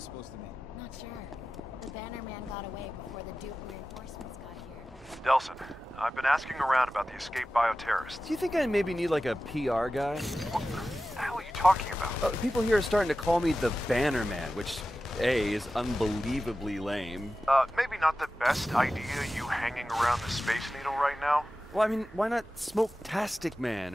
symbol supposed to mean? Not sure. The banner man got away before the Duke reinforcements got here. Delsin, I've been asking around about the escaped bioterrorists. Do you think I maybe need like a PR guy? What the hell are you talking about? Uh, people here are starting to call me the Banner Man, which A is unbelievably lame. Uh, maybe not the best idea you hanging around the Space Needle right now? Well, I mean, why not Smoke-tastic Man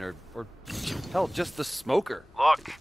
or, or hell, just the Smoker? Look,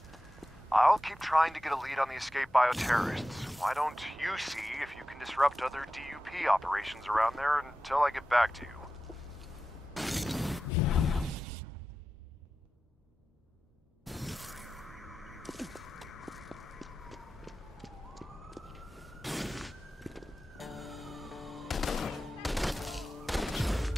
I'll keep trying to get a lead on the escaped bioterrorists. Why don't you see if you can disrupt other DUP operations around there until I get back to you?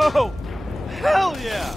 Oh! Hell yeah!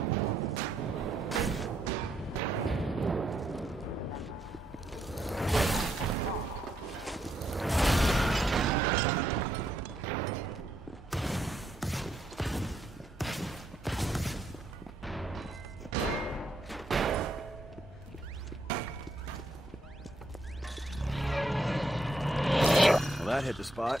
That hit the spot.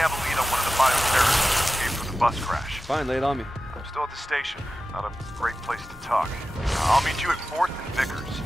have a lead on one of the bioterrorists who escaped from the bus crash. Fine, lay it on me. I'm still at the station. Not a great place to talk. I'll meet you at 4th and Vickers.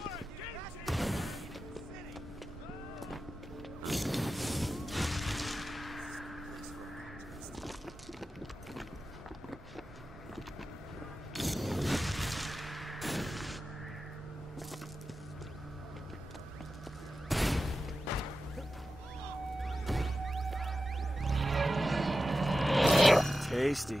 Tasty.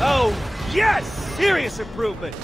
Oh, yes! Serious improvement!